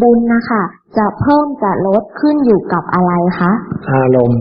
บุญนะคะ จะเพิ่มจะลดขึ้นอยู่กับอะไรคะ อารมณ์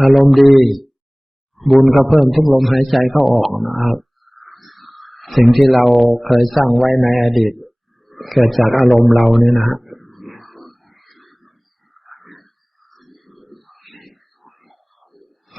อารมณ์ดี บุญก็เพิ่มทุกลมหายใจเข้าออกนะครับสิ่งที่เราเคยสร้างไว้ในอดีต เกิดจากอารมณ์เราเนี่ยนะฮะ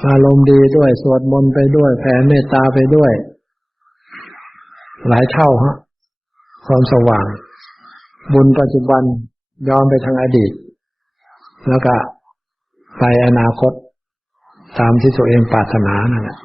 อารมณ์ดีด้วย สวดมนต์ไปด้วยแผ่เมตตาไปด้วย หลายเท่าฮะ ความสว่าง บุญปัจจุบันย้อนไปทางอดีต แล้วก็ไปอนาคต ตามที่ตัวเองปรารถนานั่นแหละ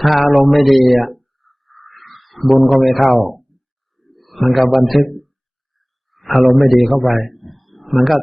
ถ้าอารมณ์ไม่ดีอะบุญก็ไม่เข้า มันก็บันทึก อารมณ์ไม่ดีเข้าไป มันก็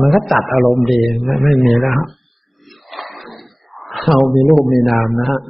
มันก็ตัดอารมณ์ดีไม่ไม่มีแล้วเรามีรูปมีนามนะฮะ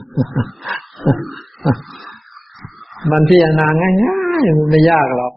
มันพิจารณาง่ายๆมันไม่ยากหรอก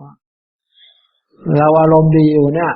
เราอารมณ์ดีอยู่เนี่ย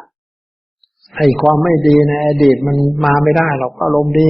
ไอ้ความไม่ดีในอดีตมันมาไม่ได้หรอกอารมณ์ดี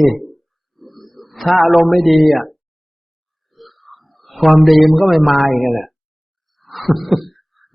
ถ้าอารมณ์ไม่ดีอะ ความดีมันก็ไม่มาอีกแหละ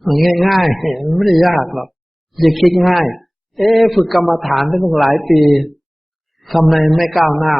มันง่ายๆมันไม่ได้ยากหรอกอย่าคิดง่าย เอ๊ะฝึกกรรมฐานตั้งหลายปีทำไมไม่ก้าวหน้า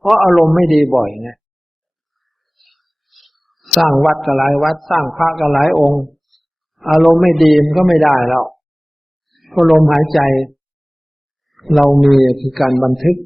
เพราะอารมณ์ไม่ดีบ่อยไง สร้างวัดก็หลายวัด สร้างพระก็หลายองค์ อารมณ์ไม่ดีมันก็ไม่ได้แล้วเพราะลมหายใจ เรามีคือการบันทึก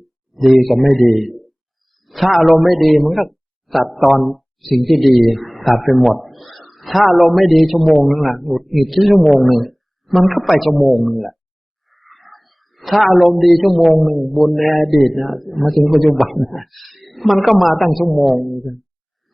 ดีกับไม่ดี ถ้าอารมณ์ไม่ดีมันก็ตัดตอนสิ่งที่ดีตัดไปหมด ถ้าอารมณ์ไม่ดีชั่วโมงนึงอะหงุดหงิดชั่วโมงหนึ่งมันก็ไปชั่วโมงนึงแหละถ้าอารมณ์ดีชั่วโมงหนึ่งบุญในอดีตนะมาถึงปัจจุบันนะมันก็มาตั้งชั่วโมงนึง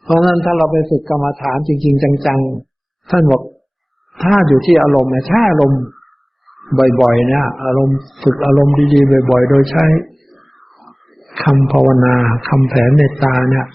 เพราะฉะนั้นถ้าเราไปฝึกกรรมฐานจริง ๆ จังๆ ท่านบอกถ้าอยู่ที่อารมณ์นะถ้อารมณ์บ่อยๆเนี่ยอารมณ์ฝึกอารมณ์ดีๆ บ่อย ๆ โดยใช้คำภาวนาคำแผ่เมตตาเนี่ย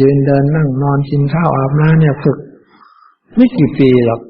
ยืนเดินนั่งนอนกินข้าวอาบน้ำเนี่ยฝึก ไม่กี่ปีหรอก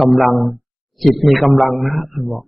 กำลังจิตมีกำลังนะท่านบอก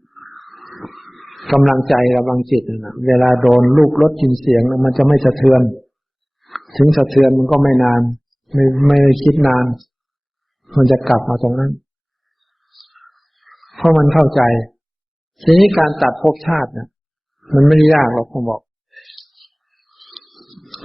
กำลังใจกำลังจิตนะเวลาโดนลูกรถกินเสียงมันจะไม่สะเทือน ถึงสะเทือนมันก็ไม่นาน ไม่ไม่คิดนาน มันจะกลับมาตรงนั้น เพราะมันเข้าใจ ทีนี้การตัดภพชาตินะมันไม่ได้ยากหรอกผมบอก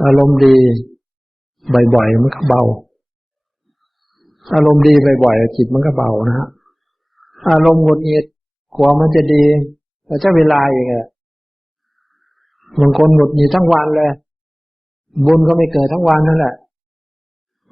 อารมณ์ดีบ่อยๆมันก็เบา อารมณ์ดีบ่อยๆจิตมันก็เบานะฮะอารมณ์หงุดหงิดกลัวมันจะดีแต่เจะเวลาอีกอะบางคนหงุดหงิดทั้งวันเลย บุญก็ไม่เกิดทั้งวันนั่นแหละ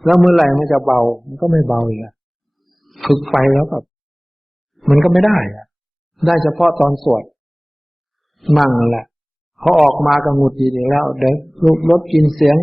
แล้วเมื่อไหร่มันจะเบา มันก็ไม่เบาอีกฝึกไปแล้วแบบมันก็ไม่ได้อะได้เฉพาะตอนสวดมั่งนั่นแหละพอออกมาก็หงุดหงิดอีกแล้ว เด็กลูกรถกินเสียง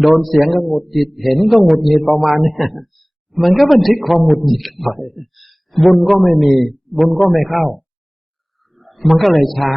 โดนเสียงก็หงุดหงิดเห็นก็หงุดหงิดประมาณนี้มันก็บันทึกความหงุดหงิดไปบุญก็ไม่มี บุญก็ไม่เข้า มันก็เลยช้า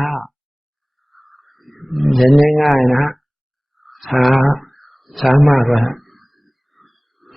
เห็นง่ายๆนะฮะ ช้า ช้ามากเลย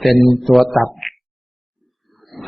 เป็นตัวตัด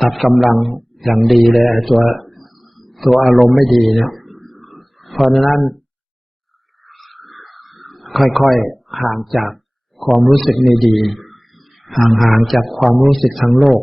ตัดกำลังอย่างดีเลยตัวตัวอารมณ์ไม่ดีเนี่ยเพราะฉะนั้น ค่อยๆห่างจากความรู้สึกไม่ดี ห่างๆจากความรู้สึกทางโลก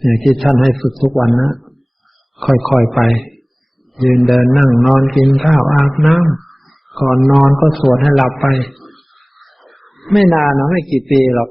อย่างที่ท่านให้ฝึกทุกวันนะค่อยๆไป ยืนเดินนั่งนอนกินข้าวอาบน้ำก่อนนอนก็สวดให้หลับไป ไม่นานนะไม่กี่ปีหรอก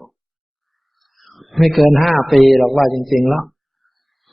ไม่เกินห้าปีหรอกว่าจริง ๆ แล้ว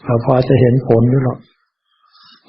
เราพอจะเห็นผลด้วยหรอก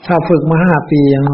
ถ้าฝึกมาห้าปียัง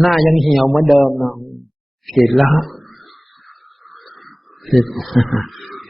หน้ายังเหี่ยวเหมือนเดิมเนาะผิดแล้วฮะผิด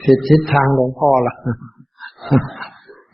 ผิดทิศทางหลวงพ่อละ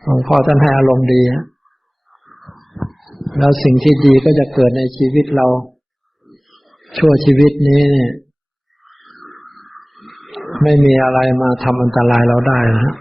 หลวงพ่อท่านให้อารมณ์ดีฮะแล้วสิ่งที่ดีก็จะเกิดในชีวิตเรา ชั่วชีวิตนี้เนี่ย ไม่มีอะไรมาทำอันตรายเราได้นะ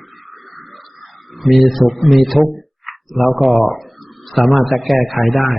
มีสุขมีทุกข์เราก็สามารถจะแก้ไขได้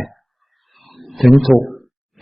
ถึงทุกข์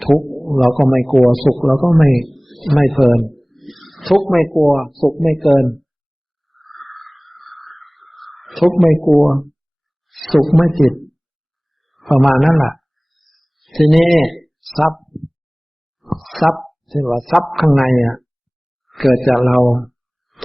ทุกข์เราก็ไม่กลัวสุขเราก็ไม่ไม่เพลิน ทุกข์ไม่กลัว สุขไม่เกิน ทุกข์ไม่กลัว สุขไม่จิต ประมาณนั้นแหละทีนี้ทรัพย์ทรัพย์ที่ว่าทรัพย์ข้างในอะ เกิดจากเรา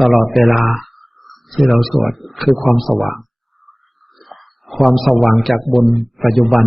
ตลอดเวลาที่เราสวดคือความสว่าง ความสว่างจากบนปัจจุบัน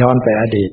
ย้อนไปอดีต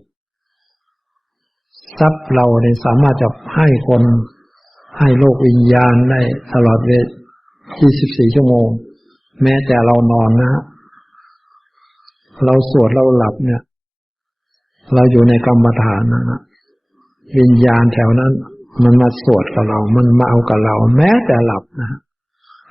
ทรัพย์เราเนี่ยสามารถจะให้คนให้โลกวิญญาณได้ตลอดเวล24 ชั่วโมง แม้แต่เรานอนนะ เราสวดเราหลับเนี่ย เราอยู่ในกรรมฐานนะวิญญาณแถวนั้น มันมาสวดกับเรา มันมาเอากับเรา แม้แต่หลับนะ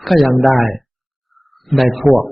ก็ยังได้ ได้พวก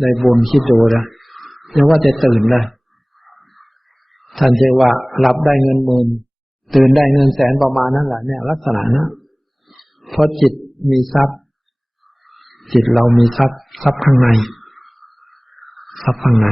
ได้บุญคิดดูนะยังว่าจะตื่นเลยท่านเชื่อว่าหลับได้เงินหมื่นตื่นได้เงินแสนประมาณนั้นแหละเนี่ย ลักษณะนะเพราะจิตมีทรัพย์ จิตเรามีทรัพย์ทรัพย์ข้างใน ทรัพย์ข้างใน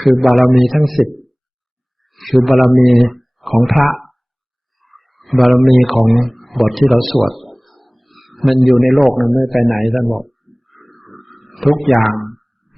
คือบารมีทั้งสิบคือบารมีของพระ บารมีของบทที่เราสวด มันอยู่ในโลกนั้นไม่ไปไหนท่านบอก ทุกอย่าง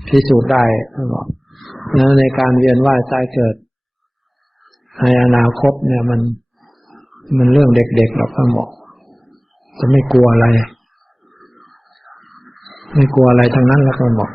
พิสูจน์ได้ท่านบอกแล้วในการเวียนว่ายตายเกิด ในอนาคตเนี่ยมันมันเรื่องเด็กๆหรอกท่านบอกจะไม่กลัวอะไร ไม่กลัวอะไรทั้งนั้นแล้วท่านบอก